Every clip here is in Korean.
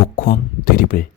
오복콘 드리블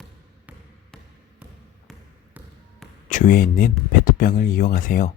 주위에 있는 페트병을 이용하세요.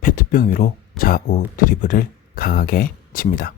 페트병 위로 좌우 드리블을 강하게 칩니다.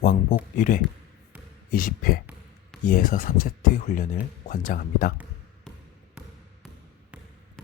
왕복 1회 20회 2에서 3세트 훈련을 권장합니다.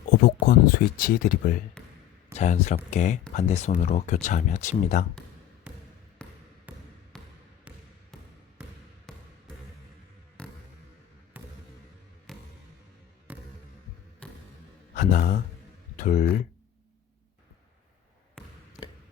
오복콘 스위치 드리블 자연스럽게 반대손으로 교차하며 칩니다. 하나, 둘,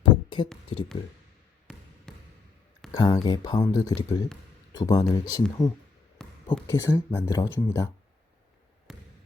포켓 드리블. 강하게 파운드 드리블 두 번을 친 후 포켓을 만들어 줍니다.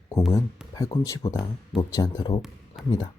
공은 팔꿈치보다 높지 않도록 합니다.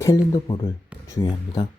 캘린더 볼을 주의합니다.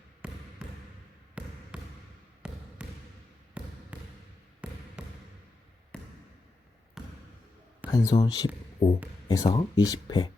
한 손 15에서 20회,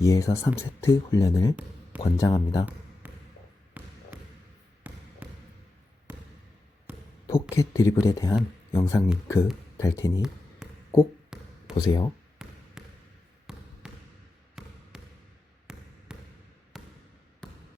2에서 3세트 훈련을 권장합니다. 포켓 드리블에 대한 영상 링크 달 테니 꼭 보세요.